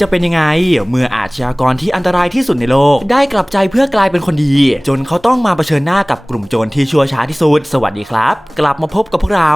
จะเป็นยังไง เมื่ออาชญากรที่อันตรายที่สุดในโลก ได้กลับใจเพื่อกลายเป็นคนดี จนเขาต้องมาเผชิญหน้ากับกลุ่มโจรที่ชั่วช้าที่สุด สวัสดีครับ กลับมาพบกับพวกเรา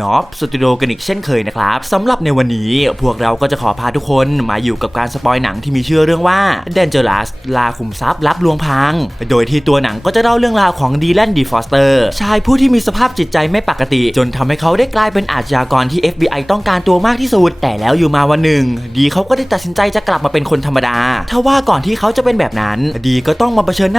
นอฟสตูดิโอกันอีกเช่นเคยนะครับสำหรับในวันนี้พวกเราก็จะขอพาทุกคนมาอยู่กับการสปอยหนังที่มีชื่อเรื่องว่า Dangerous ลาขุมทรัพย์ลับลวงพรางโดยที่ตัวหนังก็จะเล่าเรื่องราวของดีแลนดีฟอสเตอร์ชายผู้ที่มีสภาพจิตใจไม่ปกติ จนทำให้เขาได้กลายเป็นอาชญากรที่ FBI ต้องการตัวมากที่สุด แต่แล้วอยู่มาวันหนึ่ง ดีเขาก็ได้ตัดสินใจจะกลับมาเป็นคนธรรมดาถ้าว่าก่อนที่เขาจะเป็นแบบนั้น ดีก็ต้องมาเผชิญห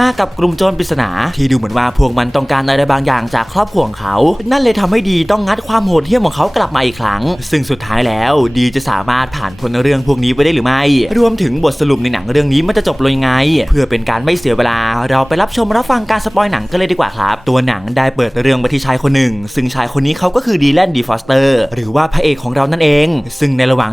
น้ากับกลุ่มโจรปริศนาที่ดูเหมือนว่าพวกมันต้องการอะไรบางอย่างจากครอบครัวของเขา นั่นเลยทำให้ดีต้องงัดความโหดเหี้ยมของเขากลับมาอีกครั้ง ซึ่งสุดท้ายแล้วดีจะสามารถผ่านพ้นเรื่องพวกนี้ไปได้หรือไม่ รวมถึงบทสรุปในหนังเรื่องนี้มันจะจบลงยังไง เพื่อเป็นการไม่เสียเวลา เราไปรับชมรับฟังการสปอยหนังกันเลยดีกว่าครับ ตัวหนังได้เปิดเรื่องมาที่ชายคนหนึ่ง ซึ่งชายคนนี้เขาก็คือดีแลนดีฟอสเตอร์หรือว่าพระเอกของเรานั่นเอง ซึ่งในระหว่าง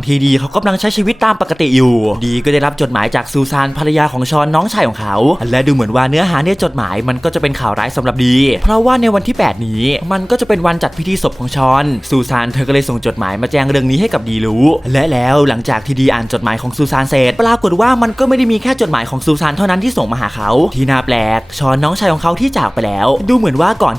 ที่ดีเขากำลังใช้ชีวิตตามปกติอยู่ดีก็ได้รับจดหมายจากซูซานภรรยาของชอนน้องชายของเขา และดูเหมือนว่าเนื้อหาในจดหมายมันก็จะเป็นข่าวร้ายสำหรับดี เพราะว่าในวันที่ 8 นี้ มันก็จะเป็นวันจัดพิธีศพของชอน ซูซานเธอก็เลยส่งจดหมายมาแจ้งเรื่องนี้ให้กับดีรู้ และแล้วหลังจากที่ดีอ่านจดหมายของซูซานเสร็จปรากฏว่ามันก็ไม่ได้มีแค่จดหมายของซูซานเท่านั้นที่ส่งมาหาเขา ที่น่าแปลกชอนน้องชายของเขาที่จากไปแล้ว ดูเหมือนว่าก่อน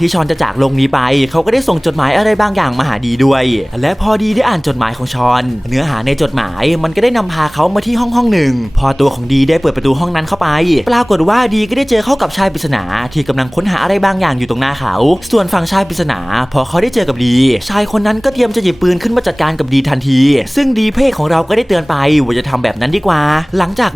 ที่ชอนจะจากโลกนี้ไป เขาก็ได้ส่งจดหมายอะไรบางอย่างมาหาดีด้วย และพอดีได้อ่านจดหมายของชอน เนื้อหาในจดหมายมันก็ได้นำพาเขามาที่ห้องห้องหนึ่ง พอตัวของดีได้เปิดประตูห้องนั้นเข้าไป ปรากฏว่าดีก็ได้เจอเข้ากับชายปริศนาที่กำลังค้นหาอะไรบางอย่างอยู่ตรงหน้าเขา ส่วนฝั่งชายปริศนา พอเขาได้เจอกับดี ชายคนนั้นก็เตรียมจะหยิบปืนขึ้นมาจัดการกับดีทันที ซึ่งดีเพศของเราก็ได้เตือนไปว่าจะทำแบบนั้นดีกว่า หลังจาก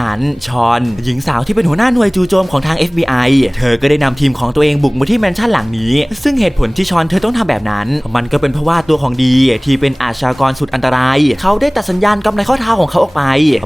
นั้นชอน หญิงสาวที่เป็นหัวหน้าหน่วยจูโจมของทาง FBI เธอก็ได้นำทีมของตัวเองบุกมาที่แมนชั่นหลังนี้ ซึ่งเหตุผลที่ชอนเธอต้องทำแบบนั้น มันก็เป็นเพราะว่าตัวของดีที่เป็นอาชญากรสุดอันตราย เขาได้ตัดสัญญาณกำไรข้อเท้าของเขาออกไป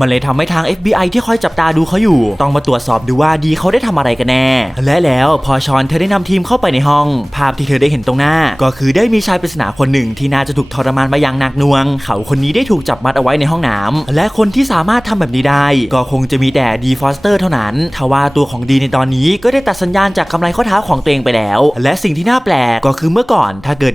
มันเลยทำให้ทาง FBI ที่คอยจับตาดูเขาอยู่ ต้องมาตรวจสอบดูว่าดีเขาได้ทำอะไรกันแน่ และแล้วพอชอนเธอได้นำทีมเข้าไปในห้อง ภาพที่เธอได้เห็นตรงหน้า ก็คือได้มีชายปริศนาคนหนึ่งที่น่าจะถูกทรมานมาอย่างหนักหน่วง เขาคนนี้ได้ถูกจับมัดเอาไว้ในห้องน้ำและคนที่สามารถทำแบบนี้ได้ ก็คงจะมีแต่ดีฟอสเตอร์เท่านั้นทว่าตัวของดีในตอนนี้ก็ได้ตัดสัญญาณจากกำไรข้อเท้าของตัวเองไปแล้ว และสิ่งที่น่าแปลกก็คือเมื่อก่อน ถ้าเกิด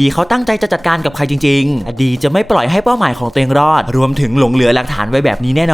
ดีเขาตั้งใจจะจัดการกับใครจริง ๆ ดีจะไม่ปล่อยให้เป้าหมายของตัวเองรอด รวมถึงหลงเหลือหลักฐานไว้แบบนี้แน่นอน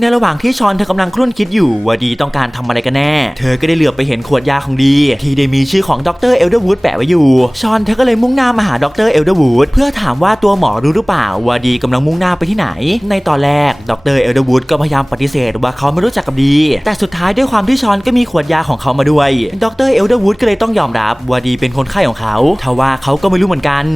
ในระหว่างที่ชอนเธอกำลังครุ่นคิดอยู่ว่าดีต้องการทำอะไรกันแน่ เธอก็ได้เหลือบไปเห็นขวดยาของดี ที่ได้มีชื่อของดรเอลเดอร์วูดแปะไว้อยู่ ชอนเธอก็เลยมุ่งหน้ามาหาดรเอลเดอร์วูดเพื่อถามว่าตัวหมอรู้หรือเปล่าว่าดีกำลังมุ่งหน้าไปที่ไหน ในตอนแรกดรเอลเดอร์วูดก็พยายามปฏิเสธว่าเขาไม่รู้จักกับดี แต่สุดท้ายด้วยความที่ชอนก็มีขวดยาของเขามาด้วย ดรเอลเดอร์วูดก็เลยต้องยอมรับว่าดีเป็นคนไข้ของเขาทว่าเขาก็ไม่รู้เหมือนกัน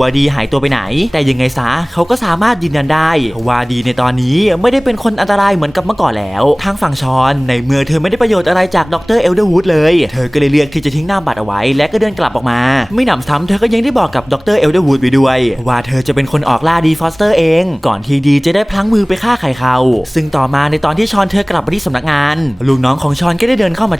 ว่าดีหายตัวไปไหน แต่ยังไงซะเขาก็สามารถยืนยันได้ว่าดีในตอนนี้ไม่ได้เป็นคนอันตรายเหมือนกับเมื่อก่อนแล้ว ทางฝั่งชอนในเมื่อเธอไม่ได้ประโยชน์อะไรจากดรเอลเดอร์วูดเลย เธอก็เลยเลือกที่จะทิ้งหน้าบัตรเอาไว้ และก็เดินกลับออกมา ไม่หนำซ้ำเธอก็ยังได้บอกกับดรเอลเดอร์วูดไปด้วย ว่าเธอจะเป็นคนออกล่าดีฟอสเตอร์เอง ก่อนที่ดีจะได้พลั้งมือไปฆ่าไข่เขาซึ่งต่อมาในตอนที่ชอนเธอกลับมาที่สำนักงานลูกน้องของชอนก็ได้เดินเข้ามา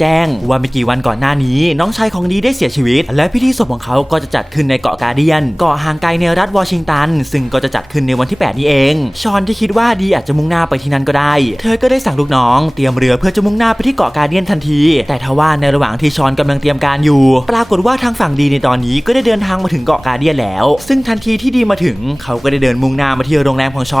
แจ้ง ว่าไม่กี่วันก่อนหน้านี้ น้องชายของดีได้เสียชีวิต และพิธีศพของเขาก็จะจัดขึ้นในเกาะการเดียนเกาะห่างไกลในรัฐวอชิงตัน ซึ่งก็จะจัดขึ้นในวันที่ 8 นี้เอง ชอนที่คิดว่าดีอาจจะมุ่งหน้าไปที่นั่นกได้ เธอก็ได้สั่งลูกน้องเตรียมเรือเพื่อจะมุ่งหน้าไปที่เกาะการเดียนทันที แต่ทว่าในระหว่างที่ชอนกำลังเตรียมการอยู่ ปรากฏว่าทางฝั่งดีในตอนนี้ก็ได้เดินทางมาถึงเกาะการเดียนแล้ว ซึ่งทันทีที่ดีมาถึง เขาก็ได้เดินมุ่งหน้ามาที่โรงแรมของชอ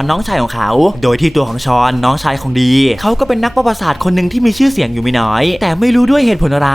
นน้องชายของเขา โดยที่ตัวของชอนน้องชายของดี เขาก็เป็นนักประวัติศาสตร์คนหนึ่งที่มีชื่อเสียงอยู่ไม่น้อย แต่ไม่รู้ด้วยเหตุผลอะไร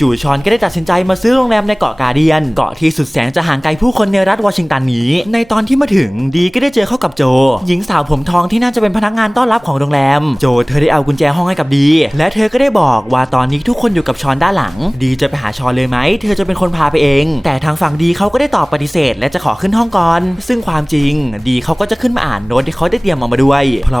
จู่ๆชอนก็ได้ตัดสินใจมาซื้อโรงแรมในเกาะการเดียน เกาะที่สุดแสนจะห่างไกลผู้คนในรัฐวอชิงตันนี้ ในตอนที่มาถึงดีก็ได้เจอเข้ากับโจ หญิงสาวผมทองที่น่าจะเป็นพนักงานต้อนรับของโรงแรม โจเธอได้เอากุญแจห้องให้กับดี และเธอก็ได้บอกว่าตอนนี้ทุกคนอยู่กับชอนด้านหลัง ดีจะไปหาชอนเลยไหม เธอจะเป็นคนพาไปเอง แต่ทางฝั่งดีเขาก็ได้ตอบปฏิเสธ และจะขอขึ้นห้องก่อน ซึ่งความจริง ดีเขาก็จะขึ้นมาอ่านโน้ตที่เขาได้เตรียมออกมาด้วย เพรา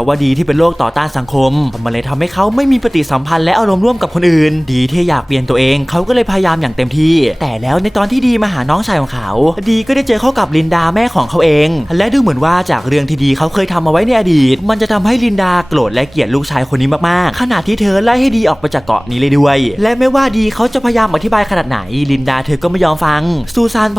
ะว่าดีที่เป็นโรคต่อต้านสังคม มันเลยทำให้เขาไม่มีปฏิสัมพันธ์และอารมณ์ร่วมกับคนอื่น ดีที่อยากเปลี่ยนตัวเองเขาก็เลยพยายามอย่างเต็มที่ แต่แล้วในตอนที่ดีมาหาน้องชายของเขา ดีก็ได้เจอเข้ากับลินดาแม่ของเขาเอง และดูเหมือนว่าจากเรื่องที่ดีเขาเคยทำมาไว้ในอดีต มันจะทำให้ลินดาโกรธและเกลียดลูกชายคนนี้มากๆ ขณะที่เธอไล่ให้ดีออกไปจากเกาะนี้เลยด้วย และไม่ว่าดีเขาจะพยายามอธิบายขนาดไหน ลินดาเธอก็ไม่ยอมฟัง ซูซานภ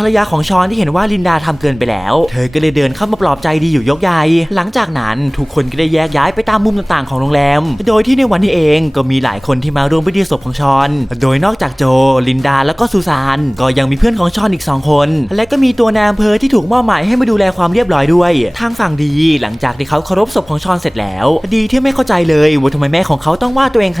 รรยาของชอนที่เห็นว่าลินดาทำเกินไปแล้ว เธอก็เลยเดินเข้ามาปลอบใจดีอยู่ยกใหญ่หลังจากนั้นทุกคนก็ได้แยกย้ายไปตามมุมต่างๆของโรงแรม โดยที่ในวันนี้เองก็มีหลายคนที่มาร่วมพิธีศพของชอน โดยนอกจากโจ ลินดาแล้วก็ซูซาน ก็ยังมีเพื่อนของชอนอีก 2 คน และก็มีตัวนายอำเภอที่ถูกมอบหมายให้มาดูแลความเรียบร้อยด้วย ทางฝั่งดีหลังจากที่เขาเคารพศพของชอนเสร็จแล้วดีที่ไม่เข้าใจเลยว่าทำไมแม่ของเขาต้องว่าตัวเองข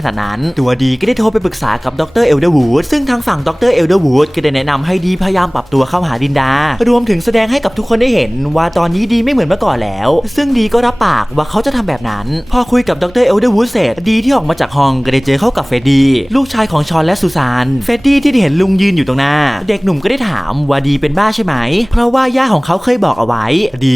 นาดนั้น ตัวดีก็ได้โทรไปปรึกษากับดรเอลเดอร์วูดซึ่งทางฝั่งดรเอลเดอร์วูดก็ได้แนะนำให้ดีพยายามปรับตัวเข้าหาดินดา รวมถึงแสดงให้กับทุกคนได้เห็นว่าตอนนี้ดีไม่เหมือนเมื่อก่อนแล้ว ซึ่งดีก็รับปากว่าเขาจะทำแบบนั้น พอคุยกับดรเอลเดอร์วูดเสร็จดีที่ออกมาจากห้องก็ได้เจอเข้ากับเฟดดี้ลูกชายของชอนและซูซานเฟดดี้ที่ได้เห็นลุงยืนอยู่ตรงหน้า เด็กหนุ่มก็ได้ถามว่าดีเป็นบ้าใช่ไหม เพราะว่าย่าของเขาเคยบอกเอาไว้ ดี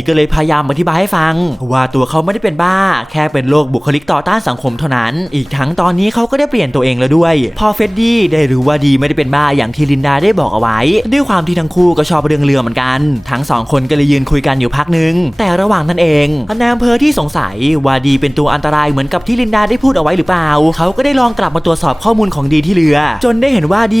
ก็เลยพยายามอธิบายให้ฟัง ว่าตัวเขาไม่ได้เป็นบ้าแค่เป็นโรคบุคลิกต่อต้านสังคมเท่านั้น อีกทั้งตอนนี้เขาก็ได้เปลี่ยนตัวเองแล้วด้วย พอเฟดดี้ได้รู้ว่าดีไม่ได้เป็นบ้าอย่างที่ลินดาได้บอกเอาไว้ ด้วยความที่ทั้งคู่ก็ชอบเรื่องเรือเหมือนกัน ทั้งสองคนก็เลยยืนคุยกันอยู่พักหนึงแต่ระหว่างนั้นเองนายอำเภอที่สงสัยว่าดีเป็นตัวอันตรายเหมือนกับที่ลินดาได้พูดเอาไว้หรือเปล่า เขาก็ได้ลองกลับมาตรวจสอบข้อมูลของดีที่เรือ จนได้เห็นว่าดี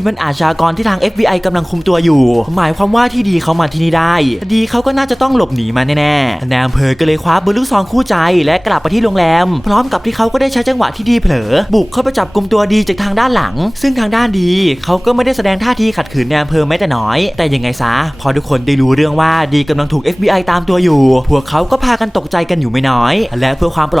เป็นอาชญากรที่ทาง FBI กำลังคุมตัวอยู่ หมายความว่าที่ดีเขามาที่นี่ได้ ดีเขาก็น่าจะต้องหลบหนีมาแน่ๆนายอำเภอก็เลยคว้าปืนลูกซองคู่ใจและกลับไปที่โรงแรมพร้อมกับที่เขาก็ได้ใช้จังหวะที่ดีเผลอ บุกเข้าไปจับกลุ่มตัวดีจากทางด้านหลัง ซึ่งทางด้านดีเขาก็ไม่ได้แสดงท่าทีขัดขืนนายอำเภอแม้แต่น้อย แต่ยังไงซะ พอทุกคนได้รู้เรื่องว่าดีกำลังถูก FBI ตามตัวอยู่ พวกเขาก็พากันตกใจกันอยู่ไม่น้อย และเพื่อความปล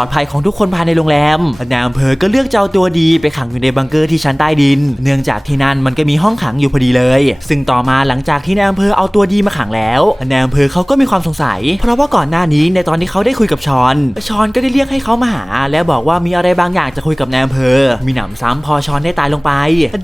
อดภัยของทุกคนภายในโรงแรมนายอำเภอก็เลือกจะเอาตัวดีไปขังอยู่ในบังเกอร์ที่ชั้นใต้ดิน เนื่องจากที่นั่นมันก็มีห้องขังอยู่พอดีเลย ซึ่งต่อมาหลังจากที่นายอำเภอเอาตัวดีมาขังแล้วนายอำเภอเขาก็มีความสงสัย เพราะว่าก่อนหน้านี้ในตอนที่เขาได้คุยกับชอน ชอนก็ได้เรียกให้เขาเขามาหาและบอกว่ามีอะไรบางอย่างจะคุยกับนายอำเภอ มีหนำซ้ำพอชอนได้ตายลงไป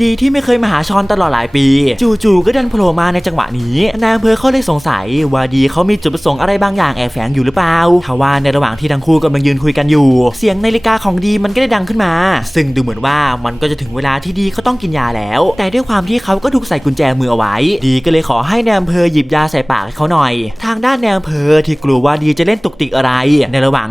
ดีที่ไม่เคยมาหาชอนตลอดหลายปี จู่ๆก็ดันโผล่มาในจังหวะนี้นายอำเภอเขาเลยสงสัยว่าดีเขามีจุดประสงค์อะไรบางอย่างแอบแฝงอยู่หรือเปล่าทว่าในระหว่างที่ทั้งคู่กำลังยืนคุยกันอยู่ เสียงนาฬิกาของดีมันก็ได้ดังขึ้นมา ซึ่งดูเหมือนว่ามันก็จะถึงเวลาที่ดีเขาต้องกินยาแล้ว แต่ด้วยความที่เขาก็ถูกใส่กุญแจมือเอาไว้ ดีก็เลยขอให้นายอำเภอหยิบยาใส่ปากให้เขาหน่อย ทางด้านนายอำเภอที่กลัวว่าดีจะเล่นตุกติกอะไร ในระหว่าง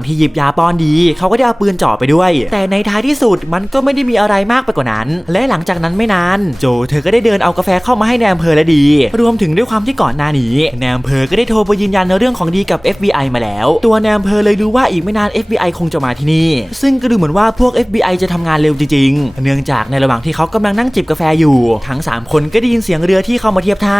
ที่หยิบยาป้อนดีเขาก็ได้เอาปืนจ่อไปด้วย แต่ในท้ายที่สุดมันก็ไม่ได้มีอะไรมากไปกว่านั้น และหลังจากนั้นไม่นาน โจเธอก็ได้เดินเอากาแฟเข้ามาให้นายอำเภอและดี รวมถึงด้วยความที่ก่อนหน้านี้แนายอำเภอก็ได้โทรไปยืนยันในเรื่องของดีกับ FBI มาแล้ว ตัวแนายอำเภอเลยรู้ว่าอีกไม่นาน FBI คงจะมาที่นี่ ซึ่งก็ดูเหมือนว่าพวก FBI จะทำงานเร็วจริงๆ เนื่องจากในระหว่างที่เขากำลังนั่งจิบกาแฟอยู่ ทั้ง 3 คนก็ได้ยินเสียงเรือที่เข้ามาเทียบท่า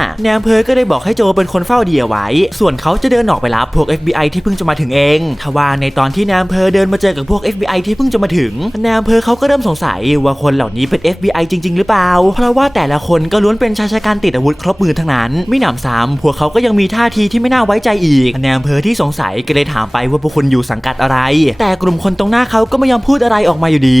แนายอำเภอก็ได้บอกให้โจเป็นคนเฝ้าดีเอาไว้ ส่วนเขาจะเดินออกไปรับพวก FBI ที่เพิ่งจะมาถึงเอง ทว่าในตอนที่นายอเภอเดินมาเจอกับพวก FBI ที่เพิ่งจะมาถึงนายอำเภอเขาก็เริ่มสงสัยว่าคนเหล่านี้เป็น FBI จริง ๆ หรือเปล่า เพราะว่าแต่ละคนก็ล้วนเป็นชายชะกันติดอาวุธครบมือทั้งนั้น ไม่หนำซ้ำพวกเขาก็ยังมีท่าทีที่ไม่น่าไว้ใจอีกนายอำเภอที่สงสัยก็เลยถามไปว่าพวกคุณอยู่สังกัดอะไร แต่กลุ่มคนตรงหน้าเขาก็ไม่ยอมพูดอะไรออกมาอยู่ดี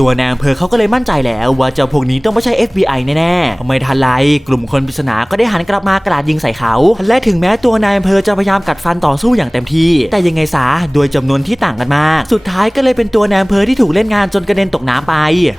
ตัวนายอำเภอเขาก็เลยมั่นใจแล้วว่าเจ้าพวกนี้ต้องไม่ใช่ FBI แน่ๆไม่ทันไรกลุ่มคนปริศนาก็ได้หันกลับมากระดาษยิงใส่เขาและถึงแม้ตัวนายอำเภอจะพยายามกัดฟันต่อสู้อย่างเต็มที่ แต่ยังไงซะโดยจำนวนที่ต่างกันมากสุดท้ายก็เลยเป็นตัวนายอำเภอที่ถูกเล่นงานจนกระเด็นตกน้ำไป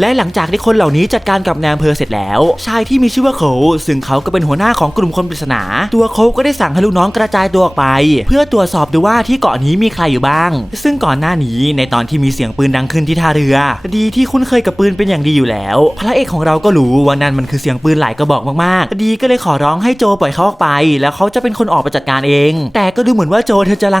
และหลังจากที่คนเหล่านี้จัดการกับนายอำเภอเสร็จแล้ว ชายที่มีชื่อว่าโคซึ่งเขาก็เป็นหัวหน้าของกลุ่มคนปริศนา ตัวโคก็ได้สั่งให้ลูกน้องกระจายตัวออกไป เพื่อตรวจสอบดูว่าที่เกาะนี้มีใครอยู่บ้าง ซึ่งก่อนหน้านี้ในตอนที่มีเสียงปืนดังขึ้นที่ท่าเรือ ดีที่คุ้นเคยกับปืนเป็นอย่างดีอยู่แล้ว พระเอกของเราก็รู้ว่านั่นมันคือเสียงปืนหลายกระบอกมากๆ ดีก็เลยขอร้องให้โจปล่อยเขาออกไป แล้วเขาจะเป็นคนออกไปจัดการเอง แต่ก็ดูเหมือนว่าโจเธอจะลั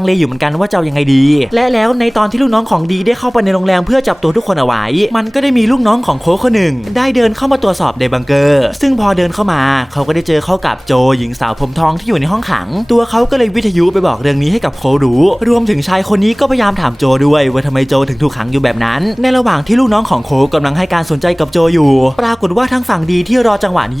งเลอยู่เหมือนกันว่าจะยังไงดี และแล้วในตอนที่ลูกน้องของดีได้เข้าไปในโรงแรมเพื่อจับตัวทุกคนเอาไว้ มันก็ได้มีลูกน้องของโค้คนหนึ่ง ได้เดินเข้ามาตรวจสอบในบังเกอร์ ซึ่งพอเดินเข้ามาเขาก็ได้เจอเข้ากับโจหญิงสาวผมทองที่อยู่ในห้องขัง ตัวเขาก็เลยวิทยุไปบอกเรื่องนี้ให้กับโครู้ รวมถึงชายคนนี้ก็พยายามถามโจด้วยว่าทำไมโจถึงถูกขังอยู่แบบนั้น ในระหว่างที่ลูกน้องของโค้ชกำลังให้การสนใจกับโจอยู่ ปรากฏว่าทั้งฝั่งดีที่รอจังหวะนี้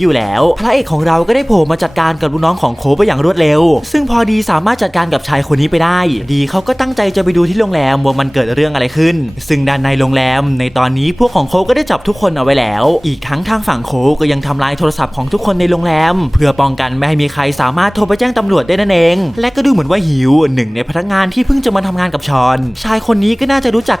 อยู่แล้ว พระเอกของเราก็ได้โผล่มาจัดการกับลูกน้องของโคไปอย่างรวดเร็ว ซึ่งพอดีสามารถจัดการกับชายคนนี้ไปได้ ดีเขาก็ตั้งใจจะไปดูที่โรงแรมว่ามันเกิดเรื่องอะไรขึ้น ซึ่งด้านในโรงแรม ในตอนนี้พวกของโคก็ได้จับทุกคนเอาไว้แล้ว อีกทั้งทางฝั่งโคก็ยังทำลายโทรศัพท์ของทุกคนในโรงแรม เพื่อป้องกันไม่ให้มีใครสามารถโทรไปแจ้งตำรวจได้นั่นเอง และก็ดูเหมือนว่าหิวหนึ่งในพนักงานที่เพิ่งจะมาทำงานกับชอน ชายคนนี้ก็น่าจะรู้จัก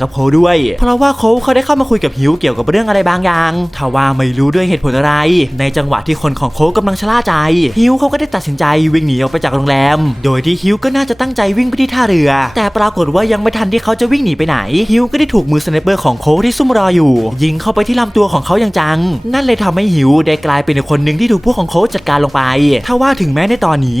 กับโคด้วย เพราะว่าโคเขาได้เข้ามาคุยกับหิวเกี่ยวกับเรื่องอะไรบางอย่างทว่าไม่รู้ด้วยเหตุผลอะไร ในจังหวะที่คนของโค้ชกำลังชะล่าใจ ฮิวเขาก็ได้ตัดสินใจวิ่งหนีออกไปจากโรงแรม โดยที่ฮิวก็น่าจะตั้งใจวิ่งไปที่ท่าเรือ แต่ปรากฏว่ายังไม่ทันที่เขาจะวิ่งหนีไปไหน ฮิวก็ได้ถูกมือสไนเปอร์ของโค้ที่ซุ่มรออยู่ ยิงเข้าไปที่ลำตัวของเขาอย่างจัง นั่นเลยทำให้ฮิวได้กลายเป็นคนหนึ่งที่ถูกพวกของโค้ชจัดการลงไป ถ้าว่าถึงแม้ในตอนนี้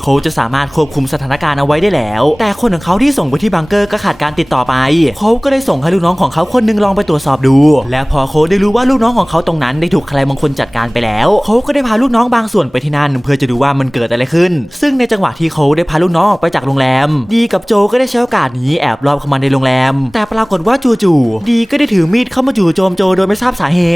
โค้ชจะสามารถควบคุมสถานการณ์เอาไว้ได้แล้ว แต่คนของเขาที่ส่งไปที่บังเกอร์ก็ขาดการติดต่อไป โค้ชก็ได้ส่งให้ลูกน้องของเขาคนหนึงลองไปตรวจสอบดู และพอโค้ชได้รู้ว่าลูกน้องของเขาตรงนั้นได้ถูกใครบางคนจัดการไปแล้ว โค้ชก็ได้พาลูกน้องบางส่วนไปที่นั่น เพื่อจะดูว่ามันเกิดอะไรขึ้น ซึ่งในจังหวะที่โค้ชได้พาลูกน้องออกไปจากโรงแรม ดีกับโจก็ได้ใช้โอกาสนี้แอบลอบเข้ามาในโรงแรมแต่ปรากฏว่าจู่ๆดีก็ได้ถือมีดเข้ามาจู่โจมโจโดยไม่ทราบสาเห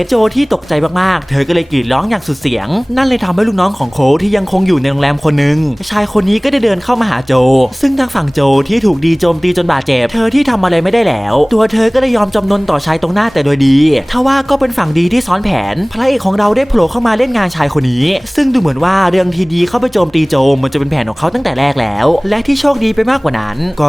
ตุโจที่ตกใจมากๆ เธอก็เลยกรีดร้องอย่างสุดเสียง นั่นเลยทำให้ลูกน้องของโคที่ยังคงอยู่ในโรงแรมคนหนึ่งชายคนนี้ก็ได้เดินเข้ามาหาโจ ซึ่งทางฝั่งโจที่ถูกดีโจมตีจนบาดเจ็บ เธอที่ทำอะไรไม่ได้แล้ว ตัวเธอก็เลยยอมจำนนต่อชายตรงหน้าแต่โดยดีทว่าก็เป็นฝั่งดีที่ซ้อนแผน พระเอกของเราได้โผล่เข้ามาเล่นงานชายคนนี้ ซึ่งดูเหมือนว่าเรื่องทีดีเข้าไปโจมตีโจมันจะเป็นแผนของเขาตั้งแต่แรกแล้ว และที่โชคดีไปมากกว่านั้น ก็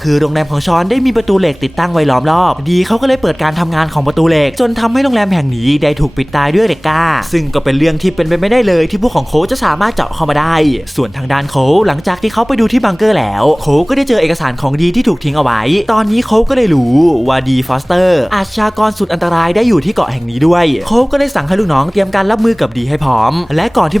คือโรงแรมของชอนได้มีประตูเหล็กติดตั้งไว้ล้อมรอบ ดีเขาก็เลยเปิดการทำงานของประตูเหล็ก จนทำให้โรงแรมแห่งนี้ได้ถูกปิดตายด้วยเหล็กกล้า ซึ่งก็เป็นเรื่องที่เป็นไปไม่ได้เลยที่พวกของโคจะสามารถเจาะเข้ามาได้ ส่วนทางด้านโคหลังจากที่เขาไปดูที่บังเกอร์แล้ว โคก็ได้เจอเอกสารของดีที่ถูกทิ้งเอาไว้ ตอนนี้โคก็ได้รู้ว่าดีฟอสเตอร์ อาชญากรสุดอันตรายได้อยู่ที่เกาะแห่งนี้ด้วย โคก็ได้สั่งให้ลูกน้องเตรียมการรับมือกับดีให้พร้อม และก่อนที่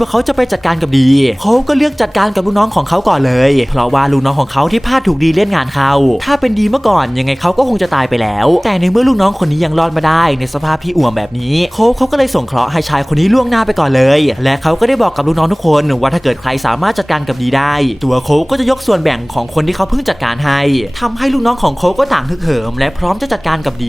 พวกเขาจะไปจัดการกับดีโคก็เลือกจัดการกับลูกน้องของเขาก่อนเลย เพราะว่าลูกน้องของเขาที่พลาดถูกดีเล่นงานเขาถ้าเป็นดีเมื่อก่อนยังไงเขาก็คงจะตายไปแล้ว แต่ในเมื่อลูกน้องคนนี้ยังรอดมาได้ในสภาพที่อ่วมแบบนี้โคกเขาก็เลยส่งเคราะห์ให้ชายคนนี้ล่วงหน้าไปก่อนเลย และเขาก็ได้บอกกับลูกน้องทุกคนว่าถ้าเกิดใครสามารถจัดการกับดีได้ ตัวโคกก็จะยกส่วนแบ่งของคนที่เขาเพิ่งจัดการให้ทำให้ลูกน้องของโคกก็ต่างฮึกเหิม และพร้อมจะจัดการกับดี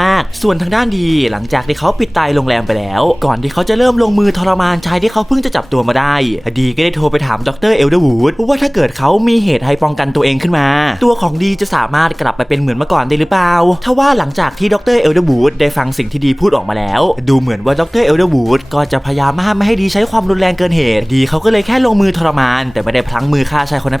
มากๆ ส่วนทางด้านดีหลังจากที่เขาปิดตายโรงแรมไปแล้ว ก่อนที่เขาจะเริ่มลงมือทรมานชายที่เขาเพิ่งจะจับตัวมาได้ ดีก็ได้โทรไปถามดรเอลเดอร์วูดว่าถ้าเกิดเขามีเหตุให้ป้องกันตัวเองขึ้นมา ตัวของดีจะสามารถกลับไปเป็นเหมือนเมื่อก่อนได้หรือเปล่าถ้าว่าหลังจากที่ดรเอลเดอร์วูดได้ฟังสิ่งที่ดีพูดออกมาแล้ว ดูเหมือนว่าดรเอลเดอร์วูดก็จะพยายามห้ามไม่ให้ดีใช้ความรุนแรงเกินเหตุ ดีเขาก็เลยแค่ลงมือทรมาน แต่ไม่ได้พลั้งมือฆ่าชายคนนั้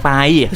นไป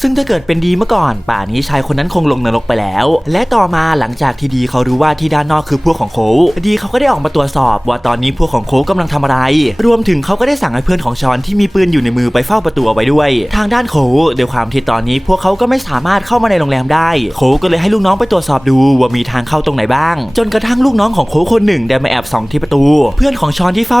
ซึ่งถ้าเกิดเป็นดีเมื่อก่อน ป่านี้ชายคนนั้นคงลงนรกไปแล้ว และต่อมาหลังจากที่ดีเขารู้ว่าที่ด้านนอกคือพวกของโคดีเขาก็ได้ออกมาตรวจสอบว่าตอนนี้พวกของโคกำลังทำอะไร รวมถึงเขาก็ได้สั่งให้เพื่อนของชอนที่มีปืนอยู่ในมือไปเฝ้าประตูเอาไว้ด้วย ทางด้านโคด้วยความที่ตอนนี้พวกเขาก็ไม่สามารถเข้ามาในโรงแรมได้ โคก็เลยให้ลูกน้องไปตรวจสอบดูว่ามีทางเข้าตรงไหนบ้าง จนกระทั่งลูกน้องของโคคนหนึ่งได้มาแอบส่องที่ประตู เพื่อนของชอนที่เฝ้า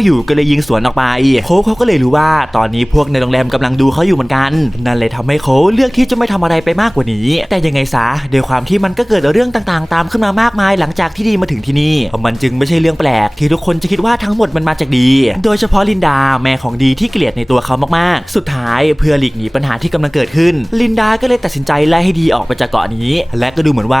อยู่ก็เลยยิงสวนออกไปโคเขาก็เลยรู้ว่าตอนนี้พวกในโรงแรมกำลังดูเขาอยู่เหมือนกัน นั่นเลยทำให้โคเลือกที่จะไม่ทำอะไรไปมากกว่านี้ แต่ยังไงซะด้วยความที่มันก็เกิดเรื่องต่างๆ ตามขึ้นมามากมายหลังจากที่ดีมาถึงที่นี่ มันจึงไม่ใช่เรื่องแปลก ที่ทุกคนจะคิดว่าทั้งหมดมันมาจากดี โดยเฉพาะลินดาแม่ของดีที่เกลียดในตัวเขามากๆ สุดท้ายเพื่อหลีกหนีปัญหาที่กำลังเกิดขึ้น ลินดาก็เลยตัดสินใจไล่ให้ดีออกไปจากเกาะนี้ และก็ดูเหมือนว่า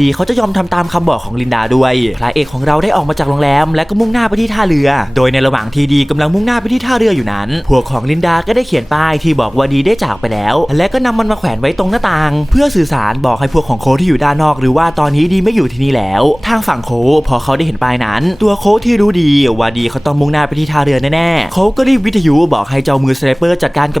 ดีเขาจะยอมทำตามคำบอกของลินดาด้วยพระเอกของเราได้ออกมาจากโรงแรม และก็มุ่งหน้าไปที่ท่าเรือ โดยในระหว่างที่ดีกำลังมุ่งหน้าไปที่ท่าเรืออยู่นั้น พวกของลินดาก็ได้เขียนป้ายที่บอกว่าดีได้จากไปแล้ว และก็นำมันมาแขวนไว้ตรงหน้าต่าง เพื่อสื่อสารบอกให้พวกของโคที่อยู่ด้านนอก หรือว่าตอนนี้ดีไม่อยู่ที่นี่แล้ว ทางฝั่งโคพอเขาได้เห็นป้ายนั้น ตัวโคที่รู้ดีว่าดีเขาต้องมุ่งหน้าไปที่ท่าเรือแน่ๆโคก็รีบวิทยุบอกให้เจ้ามือสไนเปอร์จัดการกั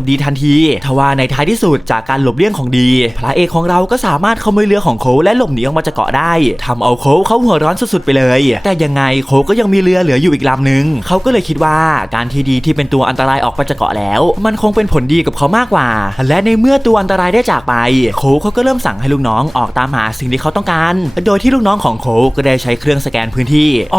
บดีทันทีทว่าในท้ายที่สุดจากการหลบเลี่ยงของดี พระเอกของเราก็สามารถขโมยเรือของโคและหลบหนีออกมาจากเกาะได้ทำเอาโคเขาหัวร้อนสุดๆไปเลย แต่ยังไงโคก็ยังมีเรือเหลืออยู่อีกลำหนึ่งเขาก็เลยคิดว่าการที่ดีที่เป็นตัวอันตรายออกไปจากเกาะแล้ว มันคงเป็นผลดีกับเขามากกว่า และในเมื่อตัวอันตรายได้จากไป โคเขาก็เริ่มสั่งให้ลูกน้องออกตามหาสิ่งที่เขาต้องการ โดยที่ลูกน้องของโคก็ได้ใช้เครื่องสแกนพื้นที่ อ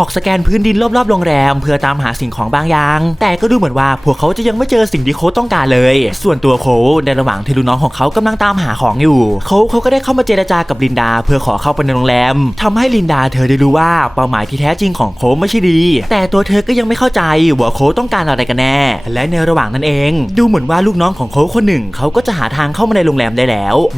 อกสแกนพื้นดินรอบๆโรงแรม เพื่อตามหาสิ่งของบางอย่าง แต่ก็ดูเหมือนว่าพวกเขาจะยังไม่เจอสิ่งที่โคต้องการเลย ส่วนตัวโคในระหว่างที่ลูกน้องของเขากำลังตามหาของอยู่ โคเขาก็ได้เข้ามาเจรจากับลินดา เพื่อขอเข้าไปในโรงแรมทำให้ลินดาเธอได้รู้ว่าเป้าหมายที่แท้จริงของโคไม่ใช่ดี แต่ตัวเธอก็ยังไม่เข้าใจว่าโคต้องการอะไรกันแน่ และในระหว่างนั้นเอง ดูเหมือนว่าลูกน้องของโคคนหนึ่งเขาก็จะหาทางเข้ามาในโรงแรมได้แล้ว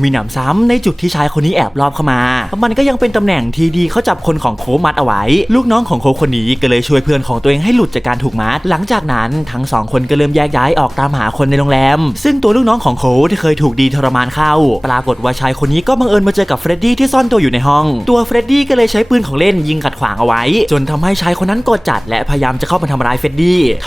มีหนำซ้ำในจุดที่ชายคนนี้แอบลอบเข้ามา มันก็ยังเป็นตำแหน่งที่ดีเขาจับคนของโคมัดเอาไว้ ลูกน้องของโคคนนี้ก็เลยช่วยเพื่อนของตัวเองให้หลุดจากการถูกมัด หลังจากนั้นทั้งสองคนก็เริ่มแยกย้ายออกตามหาคนในโรงแรม ซึ่งตัวลูกน้องของโคที่เคยถูกดีทรมานเข้า ปรากฏว่าชายคนนี้ก็บังเอิญมาเจอกับเฟรดดี้ที่ซ่อนตัวอยู่ในห้อง ตัวเฟรรดดี้ก็เลยใช้ปืนของเล่นยิงขัดขวางเอาไว้ จนทำให้ชายคนนั้นโกรธจัด และพยายามจะเข้ามาทำร้ายเฟรดดี้ท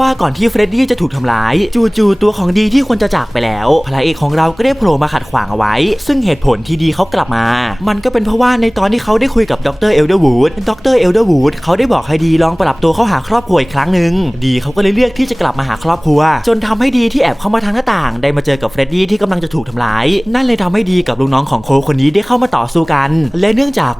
ว่าก่อนที่เฟรดดี้จะถูกทำร้าย จู่ๆตัวของดีที่ควรจะจากไปแล้วพระเอกของเราก็ได้โผล่มาขัดขวางเอาไว้ ซึ่งเหตุผลที่ดีเขากลับมา มันก็เป็นเพราะว่าในตอนที่เขาได้คุยกับดรเอลเดอร์วูดดรเอลเดอร์วูดเขาได้บอกให้ดีลองปรับตัวเข้าหาครอบครัวอีกครั้งหนึ่งดีเขาก็เลยเลือกที่จะกลับมาหาครอบครัว จนทำให้ดีที่แอบเข้ามาทางหน้าต่าง ได้มาเจอกับเฟรดดี้ที่กำลังจะถูกทำร้าย นั่นเลยทำให้ดีกับลูกน้องของโคคนนี้ได้เข้ามาต่อสู้กัน และเนื่องจาก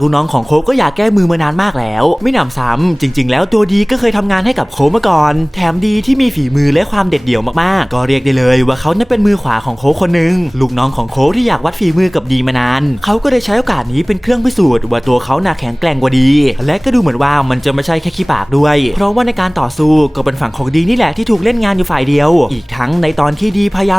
ลูกน้องของโคก็อยากแก้มือมานานมากแล้ว ไม่หนำซ้ำจริง ๆ แล้วตัวดีก็เคยทำงานให้กับโคมาก่อน แถมดีที่มีฝีมือและความเด็ดเดี่ยวมากๆ ก็เรียกได้เลยว่าเขานั้นเป็นมือขวาของโคคนหนึ่งลูกน้องของโคที่อยากวัดฝีมือกับดีมานาน เขาก็ได้ใช้โอกาสนี้เป็นเครื่องพิสูจน์ว่าตัวเขาหนักแข็งแกร่งกว่าดี และก็ดูเหมือนว่ามันจะไม่ใช่แค่ขี้ปากด้วย เพราะว่าในการต่อสู้ก็เป็นฝั่งของดีนี่แหละที่ถูกเล่นงานอยู่ฝ่ายเดียว อีกทั้งในตอนที่ดีพยายา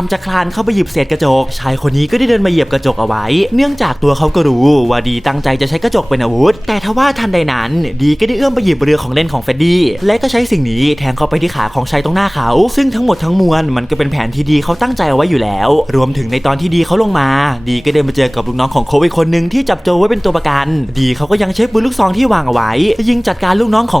มจะคลานเข้าไปหยิบเศษกระจก ชายคนนี้ก็ได้เดินมาเหยียบกระจกเอาไว้ เนื่องจากตัวเขาก็รู้ว่าดีตั้งใจจะใช้กระจกเป็นเป็นอาวุธ แต่ทว่าทันใดนั้น ดีก็ได้เอื้อมไปหยิบเรือของเล่นของเฟดดี้และก็ใช้สิ่งนี้แทงเข้าไปที่ขาของชายตรงหน้าเขา ซึ่งทั้งหมดทั้งมวลมันก็เป็นแผนที่ดีเขาตั้งใจเอาไว้อยู่แล้ว รวมถึงในตอนที่ดีเขาลงมา ดีก็ได้มาเจอกับลูกน้องของโคฟอีกคนหนึ่งที่จับโจไว้เป็นตัวประกัน ดีเขาก็ยังใช้ปืนลูกซองที่วางเอาไว้ ยิงจัดการลูกน้องขอ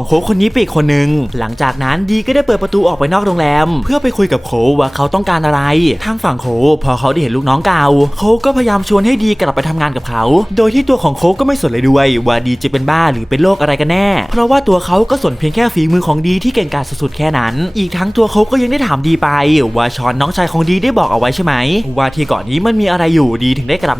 งโคคนนี้ไปอีกคนหนึ่งหลังจากนั้นดีก็ได้เปิดประตูออกไปนอกโรงแรม เพื่อไปคุยกับโคว่าเขาต้องการอะไร ทางฝั่งโคพอเขาได้เห็นลูกน้องเก่าโคก็พยายามชวนให้ดีกลับไปทำงานกับเขา โดยที่ตัวของโคก็ไม่สนเลยด้วยว่าดีจะเป็นบ้าหรือเป็นโรคอะไรกันแน่ เพราะว่าตัวเขาก็สนเพียงแค่ฝีมือของดีที่เก่งกาจสุดๆแค่นั้น อีกทั้งตัวเขาก็ยังได้ถามดีไป ว่าชอนน้องชายของดีได้บอกเอาไว้ใช่ไหมว่าที่เก่อนนี้มันมีอะไรอยู่ดีถึงได้กลับ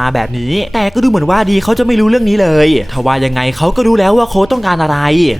มาแบบนี้ แต่ก็ดูเหมือนว่าดีเขาจะไม่รู้เรื่องนี้เลยทว่ายังไงเขาก็รู้แล้วว่าโค้ต้องการอะไร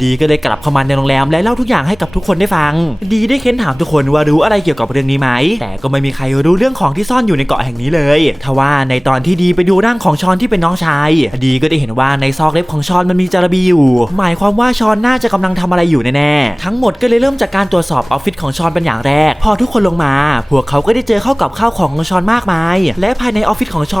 ดีก็เลยกลับเข้ามาในโรงแรมและเล่าทุกอย่างให้กับทุกคนได้ฟัง ดีได้เค้นถามทุกคนว่ารู้อะไรเกี่ยวกับเรื่องนี้ไหม แต่ก็ไม่มีใครรู้เรื่องของที่ซ่อนอยู่ในเกาะแห่งนี้เลยทว่าในตอนที่ดีไปดูร่างของชอนที่เป็นน้องชาย ดีก็ได้เห็นว่าในซอกเล็บของชอนมันมีจารบีอยู่ หมายความว่าชอนน่าจะกำลังทำอะไรอยู่แน่ๆทั้งหมดก็เลยเริ่มจากการตรวจสอบออฟฟิศของชอนเป็นอย่างแรก พอทุกคนลงมา พวกเขาก็ได้เจอเข้ากับข้าวของของชอนมากมาย และภายในออฟฟิศของชอ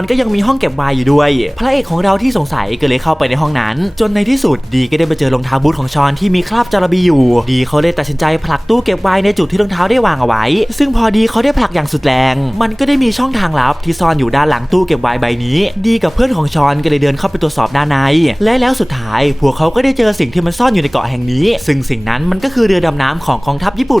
นก็ยังมีห้องเก็บไวน์อยู่ด้วย พระเอกของเราที่สงสัยก็เลยเข้าไปในห้องนั้น จนในที่สุดดีก็ได้ไปเจอรองเท้าบูทของชอนที่มีคราบจารบีอยู่ ดีเขาเลยตัดสินใจผลักตู้เก็บไวน์ในจุดที่รองเท้าได้วางเอาไว้ ซึ่งพอดีเขาได้ผลักอย่างสุดแรง มันก็ได้มีช่องทางลับที่ซ่อนอยู่ด้านหลังตู้เก็บไวน์ใบนี้ ดีกับเพื่อนของชอนก็เลยเดินเข้าไปตรวจสอบด้านในและแล้วสุดท้ายพวกเขาก็ได้เจอสิ่งที่มันซ่อนอยู่ในเกาะแห่งนี้ ซึ่งสิ่งนั้นมันก็คือเรือดำน้ำของกองทัพญี่ปุ่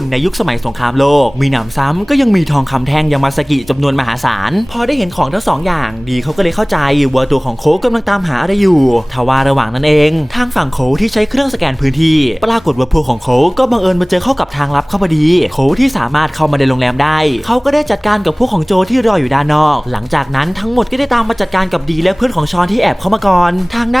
นในยุคสมัยสงครามโลก มีหนำซ้ำก็ยังมีทองคำแท่งยามาสกิจำนวนมหาศาล พอได้เห็นของทั้งสองอย่างดีเขาก็เลยเข้าใจว่าตัวของโคกกำลังตามหาอะไรอยู่ทว่าระหว่างนั้นเอง ทางฝั่งโคที่ใช้เครื่องสแกนพื้นที่ ปรากฏว่าพวกของโคก็บังเอิญมาเจอเข้ากับทางลับเข้าพอดี โคที่สามารถเข้ามาในโรงแรมได้ เขาก็ได้จัดการกับพวกของโจที่รออยู่ด้านนอก หลังจากนั้นทั้งหมดก็ได้ตามมาจัดการกับดีและเพื่อนของชอนที่แอบเข้ามาก่อน ทางด้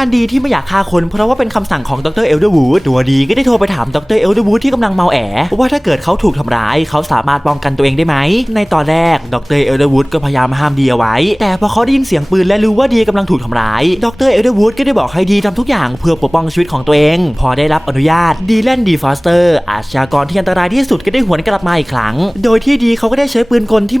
านดีที่ไม่อยากฆ่าคน เพราะว่าเป็นคำสั่งของดรเอลเดอร์วูดตัวดีก็ได้โทรไปถามดรเอลเดอร์วูดที่กำลังเมาแอว่าถ้าเกิดเขาถูกทำร้ายเขาสามารถป้องกันตัวเองได้ไหม ในตอนแรกดรเอลเดอร์วูดก็พยายามห้ามดีเอาไว้ แต่พอเขาได้ยินเสียงปืนและรู้ว่าดีกำลังถูกทำร้ายดรเอลเดอร์วูดก็ได้บอกให้ดีทำทุกอย่างเพื่อปกป้องชีวิตของตัวเอง พอได้รับอนุญาตดีแลนดีฟอสเตอร์อาชญากรที่อันตรายที่สุดก็ได้หวนกลับมาอีกครั้ง โดยที่ดีเขาก็ได้ใช้ปืนกลที่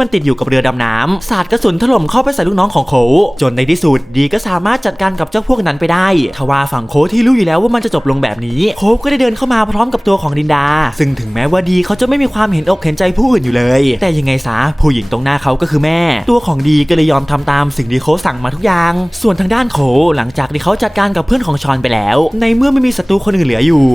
มันติดอยู่กับเรือดำน้ำสาดกระสุนถล่มเข้าไปใส่ลูกน้องของโคจนในที่สุดดีก็สามารถจัดการกับเจ้าพวกนั้นไปได้ทว่าฝั่งโคที่รู้อยู่แล้วว่ามันจะจบลงแบบนี้ โคก็ได้เดินเข้ามาพร้อมกับตัวของดินดา ซึ่งถึงแม้ว่าดีเขาจะไม่มีความเห็นอกเห็นใจผู้อื่นอยู่เลย แต่ยังไงซะผู้หญิงตรงหน้าเขาก็คือแม่ ตัวของดีก็เลยยอมทำตามสิ่งที่โคสั่งมาทุกอย่าง ส่วนทางด้านโคหลังจากที่เขาจัดการกับเพื่อนของชอนไปแล้ว ในเมื่อไม่มีศัตรูคนอื่นเหลืออยู่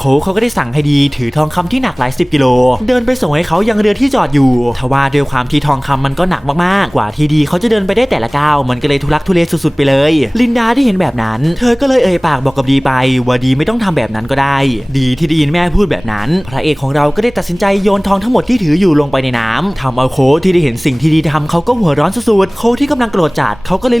โคเขาก็ได้สั่งให้ดีถือทองคำที่หนักหลายสิบกิโล เดินไปส่งให้เขายังเรือที่จอดอยู่ ทว่าด้วยความที่ทองคำมันก็หนักมากๆ กว่าที่ดีเขาจะเดินไปได้แต่ละก้าวมันก็เลยทุลักทุเลสุดๆไปเลย ลินดาที่เห็นแบบนั้น เธอก็เลยเอ่ยปากบอกกับดีไป ว่าดีไม่ต้องทำแบบนั้นก็ได้ ดีที่ได้ยินแม่พูดแบบนั้น พระเอกของเราก็ได้ตัดสินใจโยนทองทั้งหมดที่ถืออยู่ลงไปในน้ำทำเอาโคที่ได้เห็นสิ่งที่ดีทำเขาก็หัวร้อนสุดๆโคที่กำลังโกรธจัดเขาก็เลย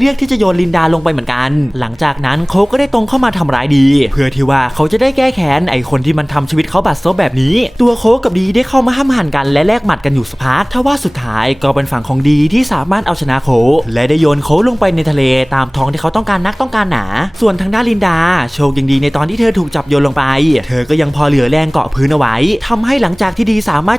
เรียกที่จะโยนลินดาลงไปเหมือนกัน หลังจากนั้นโคก็ได้ตรงเข้ามาทำร้ายดี เพื่อที่ว่าเขาจะได้แก้แค้นไอคนที่มันทำชีวิตเขาบาดซบแบบนี้ ตัวโคกับดีได้เข้ามาห้ามหันกันและแลกหมัดกันอยู่สักพักทว่าสุดท้ายก็เป็นฝั่งของดีที่สามารถเอาชนะโคและได้โยนโคลงไปในทะเลตามท้องที่เขาต้องการนักต้องการหนา ส่วนทางด้านลินดา โชคยังดีในตอนที่เธอถูกจับโยนลงไป เธอก็ยังพอเหลือแรงเกาะพื้นเอาไว้ทำให้หลังจากที่ดีสามารถ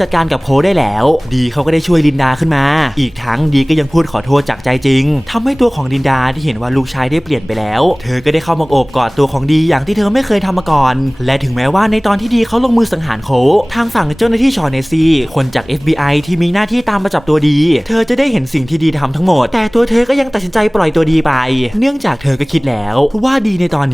จัดการกับโคได้แล้ว ดีเขาก็ได้ช่วยลินดาขึ้นมา อีกทั้งดีก็ยังพูดขอโทษจากใจจริงทำให้ตัวของลินดาที่เห็นว่าลูกชายได้เปลี่ยนไปแล้ว เธอก็ได้เข้ามาโอบกอดตัวของดีอย่างที่เธอไม่เคยทำมาก่อน และถึงแม้ว่าในตอนที่ดีเขาลงมือสังหารโคทางฝั่งเจ้าหน้าที่ชอเนซี่คนจาก FBI ที่มีหน้าที่ตามมาจับตัวดี เธอจะได้เห็นสิ่งที่ดีทำทั้งหมด แต่ตัวเธอก็ยังตัดสินใจปล่อยตัวดีไป เนื่องจากเธอก็คิดแล้วว่าดีในตอน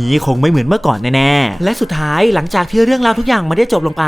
นี้คงไม่เหมือนเมื่อก่อนแน่ๆและสุดท้ายหลังจากที่เรื่องราวทุกอย่างมาได้จบลงไป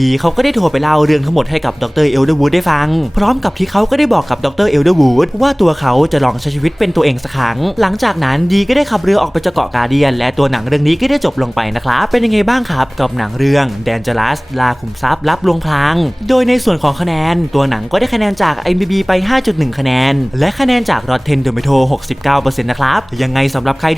ดีเขาก็ได้โทรไปเล่าเรื่องทั้งหมดให้กับดรเอลเดอร์วูดได้ฟัง พร้อมกับที่เขาก็ได้บอกกับดรเอลเดอร์วูดว่าตัวเขาจะลองใช้ชีวิตเป็นตัวเองสักครั้ง หลังจากนั้นดีก็ได้ขับเรือออกไปจากเกาะกาเดียน และตัวหนังเรื่องนี้ก็ได้จบลงไปนะครับ เป็นยังไงบ้างครับกับหนังเรื่อง Dangerous ลาขุมทรัพย์รับลวงพราง โดยในส่วนของคะแนน ตัวหนังก็ได้คะแนนจาก IMDb ไป 5.1 คะแนน และคะแนนจาก Rotten Tomato 69%นะครับยังไงสำหรับใคร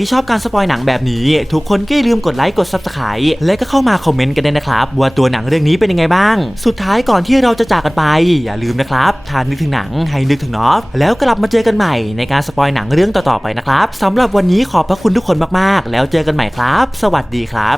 ที่ชอบการสปอยหนังแบบนี้ ทุกคนก็อย่าลืมกดไลค์กด Subscribe และก็เข้ามาคอมเมนต์กันด้วยนะครับ ว่าตัวหนังเรื่องนี้เป็นยังไงบ้าง สุดท้ายก่อนที่เราจะจากกันไป อย่าลืมนะครับทานึกถึงหนังให้นึกถึงนอฟแล้วกลับมาเจอกันใหม่ในการสปอยหนังเรื่องต่อๆไปนะครับสำหรับวันนี้ขอบพระคุณทุกคนมากๆ แล้วเจอกันใหม่ครับ สวัสดีครับ